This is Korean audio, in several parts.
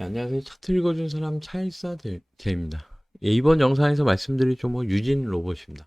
네, 안녕하세요. 차트 읽어준 사람 차일사 제입니다. 예, 이번 영상에서 말씀드릴 종목 유진 로봇입니다.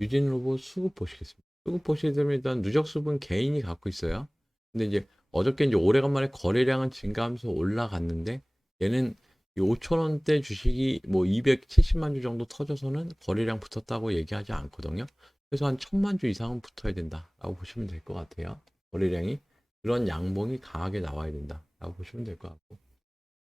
유진 로봇 수급 보시겠습니다. 수급 보시게 되면 일단 누적 수분 개인이 갖고 있어요. 근데 이제 어저께 이제 오래간만에 거래량은 증가하면서 올라갔는데 얘는 5천원대 주식이 뭐 270만 주 정도 터져서는 거래량 붙었다고 얘기하지 않거든요. 그래서 한 1000만 주 이상은 붙어야 된다라고 보시면 될 것 같아요. 거래량이 그런 양봉이 강하게 나와야 된다라고 보시면 될 것 같고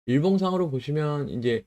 일봉상으로 보시면 이제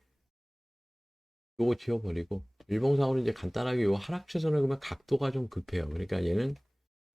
요거 지워버리고 일봉상으로 이제 간단하게 요 하락 추선을 그러면 각도가 좀 급해요. 그러니까 얘는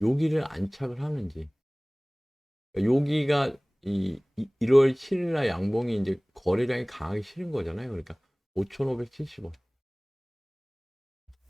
여기를 안착을 하는지 그러니까 여기가 이 1월 7일 날 양봉이 이제 거래량이 강하게 실은 거잖아요. 그러니까 5,570원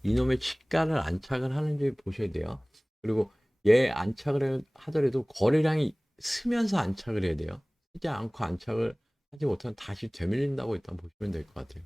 이놈의 치가를 안착을 하는지 보셔야 돼요. 그리고 얘 안착을 하더라도 거래량이 쓰면서 안착을 해야 돼요. 쓰지 않고 안착을 하지 못하면 다시 되밀린다고 일단 보시면 될 것 같아요.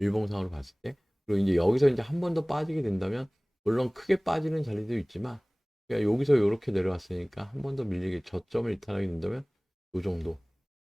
일봉상으로 봤을 때. 그리고 이제 여기서 이제 한 번 더 빠지게 된다면, 물론 크게 빠지는 자리도 있지만, 그러니까 여기서 이렇게 내려왔으니까 한 번 더 밀리게 저점을 이탈하게 된다면, 요 정도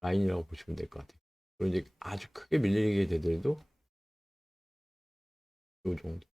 라인이라고 보시면 될 것 같아요. 그리고 이제 아주 크게 밀리게 되더라도, 요 정도.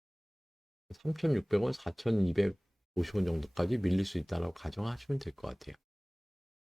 3,600원, 4,250원 정도까지 밀릴 수 있다라고 가정하시면 될 것 같아요.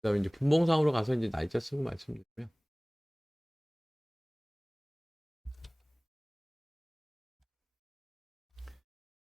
그 다음에 이제 분봉상으로 가서 이제 날짜 쓰고 말씀드리면,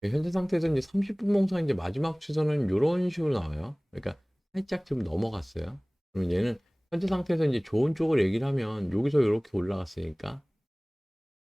현재 상태에서 이제 30분 몽상 이제 마지막 추선은 이런 식으로 나와요. 그러니까 살짝 좀 넘어갔어요. 그러면 얘는 현재 상태에서 이제 좋은 쪽을 얘기를 하면 여기서 이렇게 올라갔으니까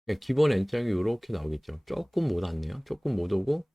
그러니까 기본 N장이 이렇게 나오겠죠. 조금 못 왔네요. 조금 못 오고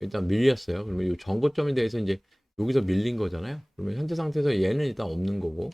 일단 밀렸어요. 그러면 이 정고점에 대해서 이제 여기서 밀린 거잖아요. 그러면 현재 상태에서 얘는 일단 없는 거고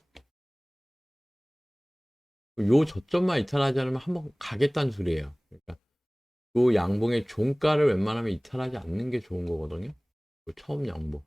요 저점만 이탈하지 않으면 한번 가겠다는 소리예요. 그러니까 요 양봉의 종가를 웬만하면 이탈하지 않는 게 좋은 거거든요. 요 처음 양봉.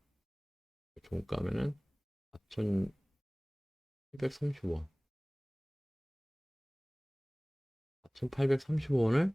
종가면은 4,830원. 4,830원을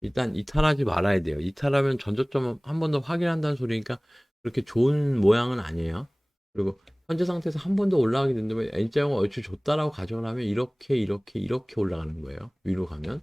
일단 이탈하지 말아야 돼요. 이탈하면 전저점 한 번 더 확인한다는 소리니까 그렇게 좋은 모양은 아니에요. 그리고 현재 상태에서 한 번 더 올라가게 된다면 N자형을 얼추 줬다라고 가정을 하면 이렇게 이렇게 이렇게 올라가는 거예요. 위로 가면.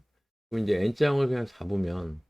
그럼 이제 N자형을 그냥 잡으면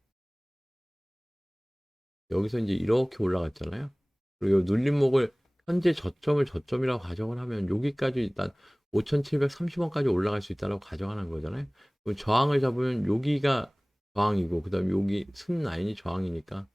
여기서 이제 이렇게 올라갔잖아요. 그리고 이 눌림목을 현재 저점을 저점이라고 가정을 하면 여기까지 일단 5,730원까지 올라갈 수 있다고 가정하는 거잖아요. 그럼 저항을 잡으면 여기가 저항이고 그다음에 여기 승 라인이 저항이니까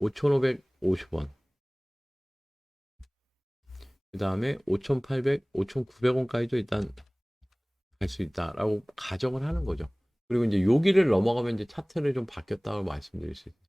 5,550원. 그 다음에 5,800, 5,900원까지도 일단 갈 수 있다라고 가정을 하는 거죠. 그리고 이제 여기를 넘어가면 이제 차트를 좀 바뀌었다고 말씀드릴 수 있어요.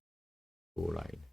요 라인.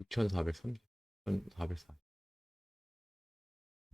6,430, 1,440.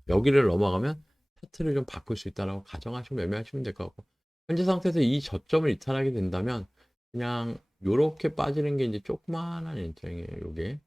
여기를 넘어가면 차트를 좀 바꿀 수 있다라고 가정하시면 매매하시면 될 것 같고 현재 상태에서 이 저점을 이탈하게 된다면 그냥 요렇게 빠지는 게 이제 조그마한 엔장이에요. 요게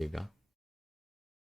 얘가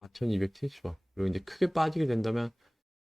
4,270원. 그리고 이제 크게 빠지게 된다면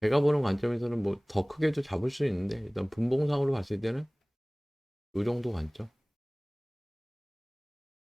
제가 보는 관점에서는 뭐 더 크게도 잡을 수 있는데 일단 분봉상으로 봤을 때는 요 정도 관점.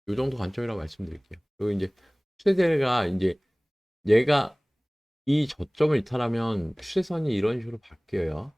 요 정도 관점이라고 말씀드릴게요. 그리고 이제 추세대가 이제 얘가 이 저점을 이탈하면 추세선이 이런 식으로 바뀌어요.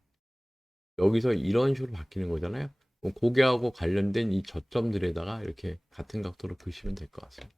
여기서 이런 식으로 바뀌는 거잖아요. 고개하고 관련된 이 저점들에다가 이렇게 같은 각도로 그시면 될 것 같습니다.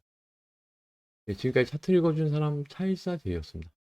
네, 지금까지 차트 읽어준 사람 차일사 제이였습니다.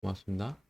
고맙습니다.